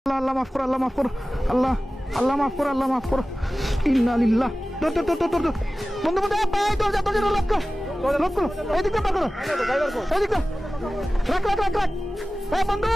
আল্লাহ আল্লাহ মাফ করো আল্লাহ মাফ করো আল্লাহ আল্লাহ মাফ করো আল্লাহ মাফ করো ইন্না লিল্লাহ তোর তোর তোর তোর তোর বন্ধু বন্ধু ভাই তোর যা তোর জন্য লক্ষ্য লক্ষ্য এদিকটা পাকড়ো এদিকটা রাখ রাখ রাখ রাখ এই বন্ধু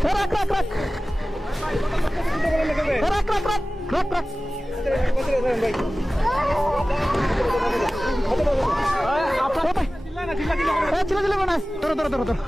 এ রাখ রাখ রাখ এ রাখ রাখ রাখ রাখ রাখ এ ছিল ছিল না তোর তোর তোর তোর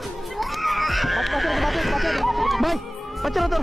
ভাই, বাচ্চারা তোর।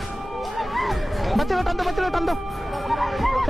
বাচ্চারা টান দো, বাচ্চারা টান দো।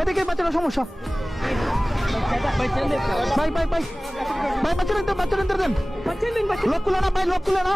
এদিকে বাচ্চারা সমস্যা। ভাই ভাই ভাই। ভাই, বাচ্চারা তো বাচ্চারা দেন লোক কুলে না, ভাই, লোক কুলে না।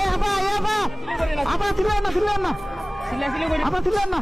এ, আবা এ, আবা। আবা ছিলেন না ছিলেন না। আবা ছিলেন না।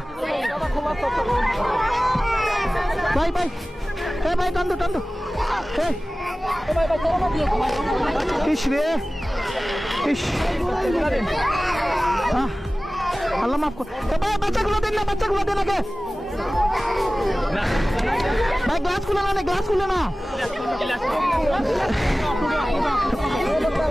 ভাই ভাই। এ, ভাই টান দো। ইস রে। ইস। আল্লাহ মাফ কর। ভাই, বাচ্চাগুলো দেন না, বাচ্চাগুলো দেন আগে। ভাই গ্লাস খুলে না গ্লাস খুলে না।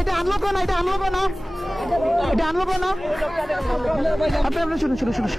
এটা আনলো না, এটা আনলো না। এটা আনলো না। আপনি আপনি শুনুন শুনুন শুনুন।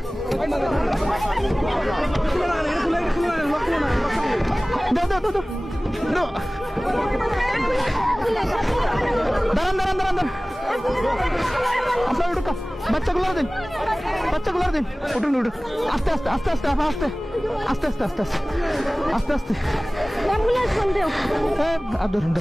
দাও দাও দাও দাও দাও। দাঁড়ান দাঁড়ান দাঁড়ান দাঁড়ান। আপনার উঠুক বাচ্চাগুলো দিন। বাচ্চাগুলো দিন। উঠুন উঠুন। আস্তে আস্তে আস্তে আস্তে আপা আস্তে। আস্তে আস্তে আস্তে আস্তে। আস্তে আস্তে। এ, আর ধরুন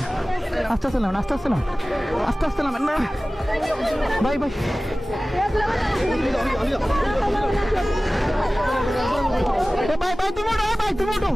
আস্তে আস্তে নামেন আস্তে আস্তে নামেন। আস্তে আস্তে নামেন না। ভাই এ ভাই ভাই, তুমি এ ভাই, তুমি উঠো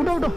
উঠো উঠো।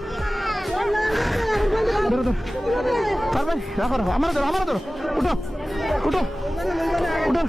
ধরো ধরো। পারবে রাখো রাখো আমার ধরো আমার ধরো। উঠো উঠো উঠো।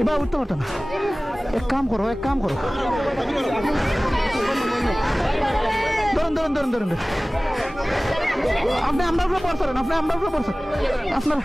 এবার উঠতে পারতো না এক কাম করো, এক কাম করো। ধরুন ধরুন ধরুন ধরুন। আপনি আমরা উপরে পড়ছেন আপনি আমরা উপরে পড়ছেন আপনার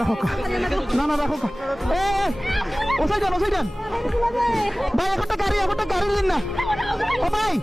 রাখো না না রাখো এ ওসাই যান ওসাই যান। ভাই একটা গাড়ি একটা গাড়ি দিন না। ও ভাই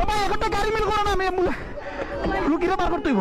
ও ভাই একটা গাড়ি মিল করো না আমি রুগীরা বার করতে হইব।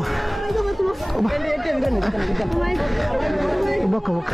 বকা বকা।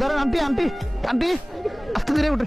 ধরেন আন্টি আন্টি আন্টি আস্তে ধীরে উঠে।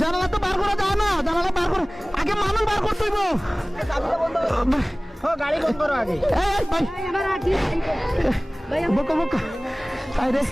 জানালা তো বার করা যায় না জানালা বার করে আগে মানুষ বার করতে হইব। গাড়ি বন্ধ করো আগে। ভাই। বকা বকা। তাই রে।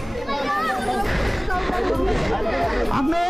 আপনি?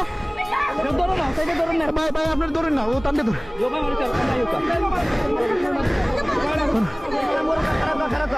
ধরো না ধরুন না ভাই ভাই আপনার ধরেন না ও টানতে ধরে। জমা মরে চল খারাপ খারাপ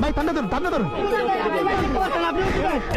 ভাই টানতে ধরুন টানতে ধরুন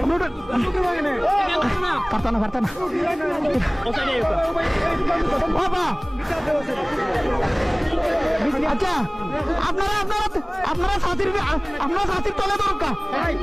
আমরা ওঠুন পারতা না পারতা না বাবা আচ্ছা আপনারা আপনারা আপনারা সাথীর আপনারা সাথীর তলে দরকার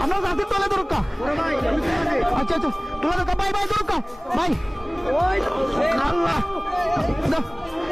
আপনারা সাথীর তলে দরকার আচ্ছা আচ্ছা তোলা দরকার ভাই ভাই দরকার ভাই আল্লাহ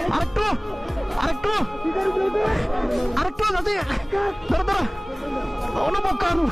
আরেকটু আরেকটু আরেকটু যাতে ধরো ধরো অনুভব কানু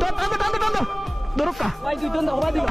টানতে টানতে টানতে দরকার ভাই দুই জন ওবা দিবা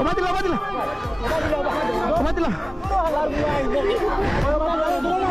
ওমা দিলা ওমা দিলা ওমা দিলা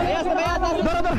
এই আছে ভাই আদার ধরো ধরো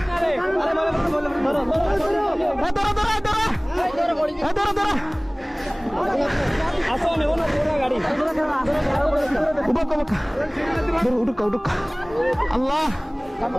ধরো ধরো ধরো ধরো ধরো আসো আমি ওনা পুরো গাড়ি উবকা উবকা উঠুকা উঠুকা। আল্লাহ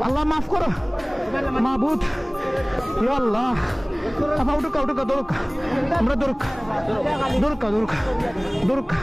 আল্লাহ মাফ করো। মাহবুদ আল্লাহ। আপা উঠুকা উঠুকা, দরুকা। আমরা দরুকা। দরুকা দরুকা। দরুকা।